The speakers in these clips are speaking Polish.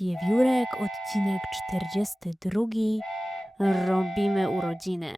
Wiewiórek, odcinek 42. Robimy urodziny.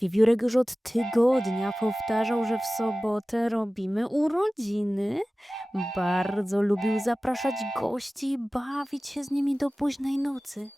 Wiewiórek już od tygodnia powtarzał, że w sobotę robimy urodziny. Bardzo lubił zapraszać gości i bawić się z nimi do późnej nocy.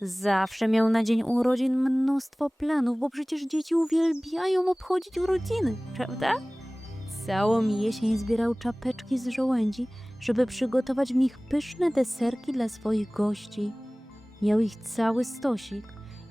Zawsze miał na dzień urodzin mnóstwo planów, bo przecież dzieci uwielbiają obchodzić urodziny, prawda? Całą jesień zbierał czapeczki z żołędzi, żeby przygotować w nich pyszne deserki dla swoich gości. Miał ich cały stosik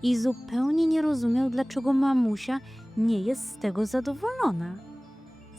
i zupełnie nie rozumiał, dlaczego mamusia nie jest z tego zadowolona.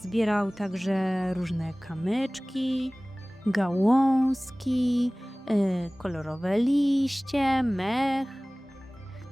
Zbierał także różne kamyczki, gałązki, yy, kolorowe liście, mech.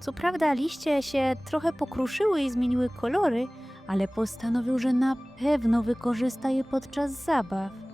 Co prawda liście się trochę pokruszyły i zmieniły kolory, ale postanowił, że na pewno wykorzysta je podczas zabaw.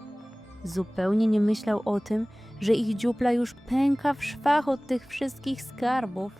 Zupełnie nie myślał o tym, że ich dziupla już pęka w szwach od tych wszystkich skarbów.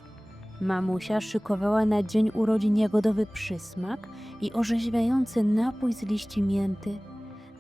Mamusia szykowała na dzień urodzin jagodowy przysmak i orzeźwiający napój z liści mięty.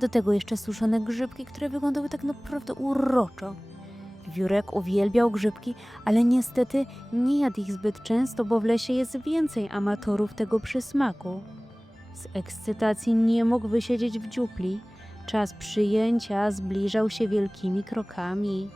Do tego jeszcze suszone grzybki, które wyglądały tak naprawdę uroczo. Wiórek uwielbiał grzybki, ale niestety nie jadł ich zbyt często, bo w lesie jest więcej amatorów tego przysmaku. Z ekscytacji nie mógł wysiedzieć w dziupli. Czas przyjęcia zbliżał się wielkimi krokami.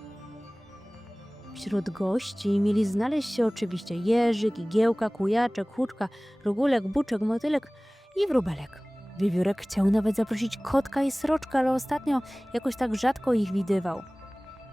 Wśród gości mieli znaleźć się oczywiście Jerzyk, Igiełka, Kujaczek, Huczka, Rogulek, Buczek, Motylek i Wróbelek. Wiewiórek chciał nawet zaprosić kotka i sroczka, ale ostatnio jakoś tak rzadko ich widywał.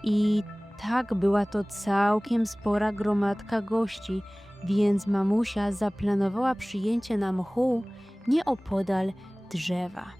I tak była to całkiem spora gromadka gości, więc mamusia zaplanowała przyjęcie na mchu nieopodal drzewa.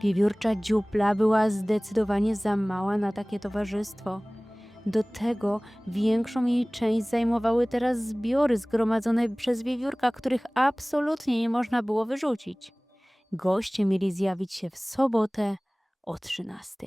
Wiewiórcza dziupla była zdecydowanie za mała na takie towarzystwo. Do tego większą jej część zajmowały teraz zbiory zgromadzone przez wiewiórka, których absolutnie nie można było wyrzucić. Goście mieli zjawić się w sobotę o 13.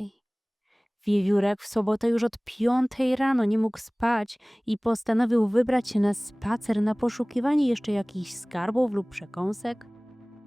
Wiewiórek w sobotę już od piątej rano nie mógł spać i postanowił wybrać się na spacer na poszukiwanie jeszcze jakichś skarbów lub przekąsek.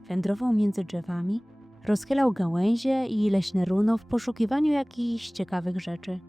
Wędrował między drzewami, rozchylał gałęzie i leśne runo w poszukiwaniu jakichś ciekawych rzeczy.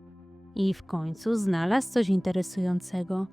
I w końcu znalazł coś interesującego.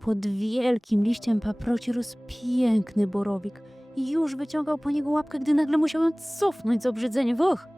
Pod wielkim liściem paproci rósł piękny borowik i już wyciągał po niego łapkę, gdy nagle musiał cofnąć z obrzydzeniem. Och!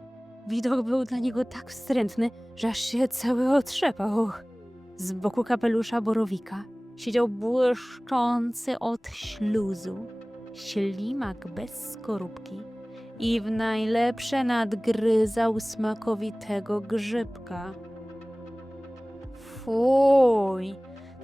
Widok był dla niego tak wstrętny, że aż się cały otrzepał. Och. Z boku kapelusza borowika siedział błyszczący od śluzu ślimak bez skorupki i w najlepsze nadgryzał smakowitego grzybka. Fuj,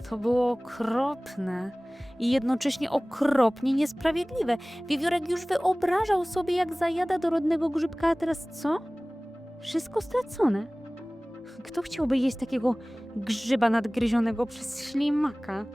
to było okropne i jednocześnie okropnie niesprawiedliwe. Wiewiórek już wyobrażał sobie, jak zajada dorodnego grzybka, a teraz co? Wszystko stracone. Kto chciałby jeść takiego grzyba nadgryzionego przez ślimaka?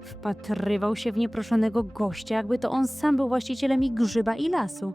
Wpatrywał się w nieproszonego gościa, jakby to on sam był właścicielem i grzyba, i lasu.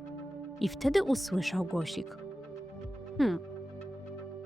I wtedy usłyszał głosik. Hmm.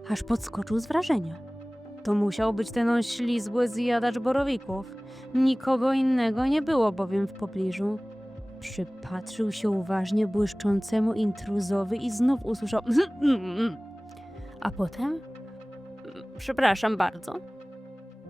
Aż podskoczył z wrażenia. To musiał być ten oślizgły zjadacz borowików. Nikogo innego nie było bowiem w pobliżu. Przypatrzył się uważnie błyszczącemu intruzowi i znów usłyszał. A potem. Przepraszam bardzo.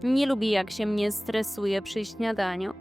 Nie lubię, jak się mnie stresuje przy śniadaniu.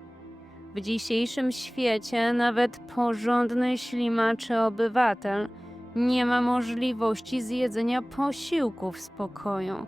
W dzisiejszym świecie nawet porządny ślimaczy obywatel nie ma możliwości zjedzenia posiłku w spokoju.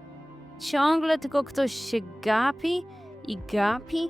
Ciągle tylko ktoś się gapi i gapi.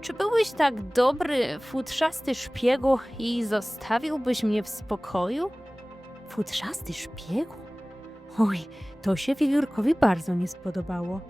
Czy byłbyś tak dobry, futrzasty szpiegu i zostawiłbyś mnie w spokoju? Futrzasty szpiegu? Oj, to się wiewiórkowi bardzo nie spodobało.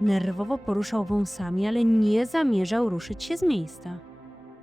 Nerwowo poruszał wąsami, ale nie zamierzał ruszyć się z miejsca.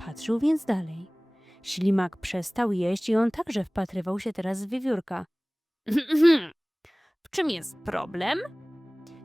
Patrzył więc dalej. Ślimak przestał jeść i on także wpatrywał się teraz w wiewiórka. w czym jest problem?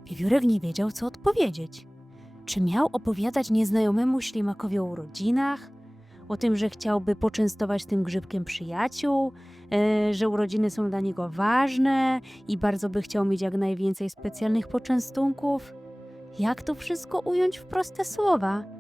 Wiewiórek nie wiedział, co odpowiedzieć. Czy miał opowiadać nieznajomemu ślimakowi o urodzinach? O tym, że chciałby poczęstować tym grzybkiem przyjaciół, e, że urodziny są dla niego ważne i bardzo by chciał mieć jak najwięcej specjalnych poczęstunków? Jak to wszystko ująć w proste słowa?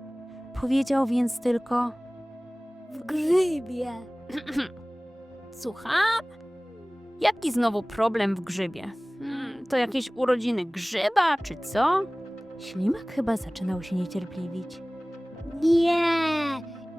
Powiedział więc tylko: W grzybie. Słucham? Jaki znowu problem w grzybie? Hmm, to jakieś urodziny grzyba, czy co? Ślimak chyba zaczynał się niecierpliwić. Nie,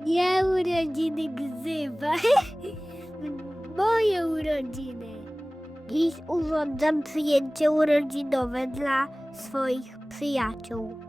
nie urodziny Gzyba. Moje urodziny. Dziś urządzam przyjęcie urodzinowe dla swoich przyjaciół.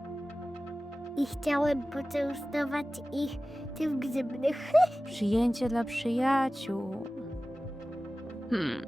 I chciałem poczęstować ich tym grzybnych. Przyjęcie dla przyjaciół. Hmm,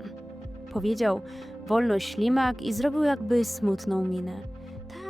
powiedział wolno ślimak i zrobił jakby smutną minę.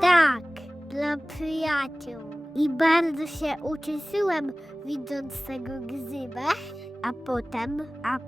Tak, dla przyjaciół. I bardzo się ucieszyłem widząc tego grzyba. A potem, a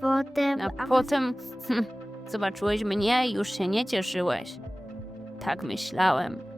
potem... A potem hm, zobaczyłeś mnie i już się nie cieszyłeś. Tak myślałem.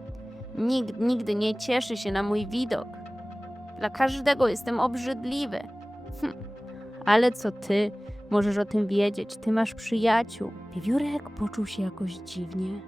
Nikt nigdy nie cieszy się na mój widok. Dla każdego jestem obrzydliwy. Hm. Ale co ty możesz o tym wiedzieć? Ty masz przyjaciół. Wiewiórek poczuł się jakoś dziwnie.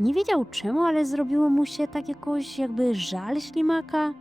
Nie wiedział czemu, ale zrobiło mu się tak jakoś jakby żal ślimaka.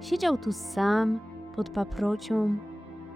Siedział tu sam, pod paprocią.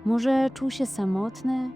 Może czuł się samotny?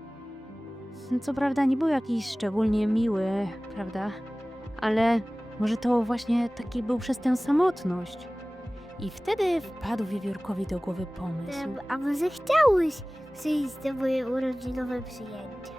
Co prawda nie był jakiś szczególnie miły, prawda? Ale może to właśnie taki był przez tę samotność. I wtedy wpadł wiewiórkowi do głowy pomysł. A może chciałeś przyjść na moje urodzinowe przyjęcie?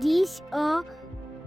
Dziś o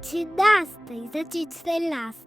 13, znaczy 14.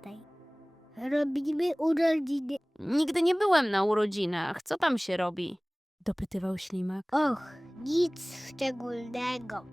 Robimy urodziny. Nigdy nie byłem na urodzinach. Co tam się robi? Dopytywał ślimak. Och, nic szczególnego.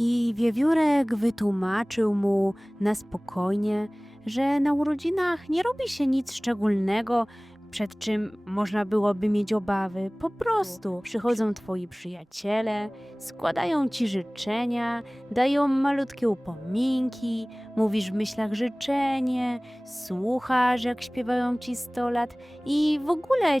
I wiewiórek wytłumaczył mu na spokojnie, że na urodzinach nie robi się nic szczególnego, przed czym można byłoby mieć obawy. Po prostu przychodzą twoi przyjaciele, składają ci życzenia, dają malutkie upominki, mówisz w myślach życzenie, słuchasz jak śpiewają ci sto lat i w ogóle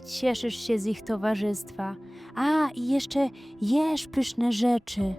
cieszysz się z ich towarzystwa. A, i jeszcze jesz pyszne rzeczy.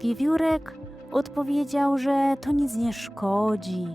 Wiewiórek odpowiedział, że to nic nie szkodzi,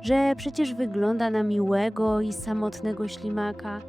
że przecież wygląda na miłego i samotnego ślimaka,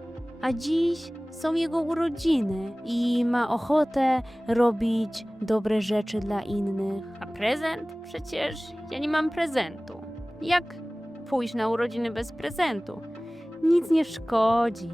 a dziś są jego urodziny i ma ochotę robić dobre rzeczy dla innych. A prezent? Przecież ja nie mam prezentu. Jak pójść na urodziny bez prezentu? Nic nie szkodzi.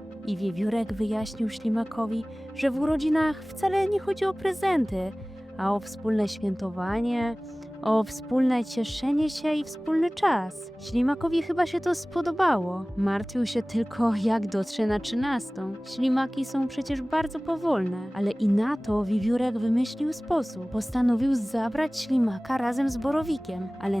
I wiewiórek wyjaśnił ślimakowi, że w urodzinach wcale nie chodzi o prezenty, a o wspólne świętowanie, o wspólne cieszenie się i wspólny czas. Ślimakowi chyba się to spodobało. Martwił się tylko, jak dotrze na trzynastą. Ślimaki są przecież bardzo powolne, ale i na to wiewiórek wymyślił sposób. Postanowił zabrać ślimaka razem z borowikiem, ale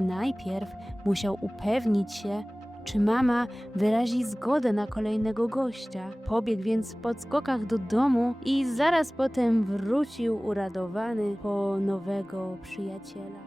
najpierw musiał upewnić się, czy mama wyrazi zgodę na kolejnego gościa. Pobiegł więc w podskokach do domu i zaraz potem wrócił uradowany po nowego przyjaciela.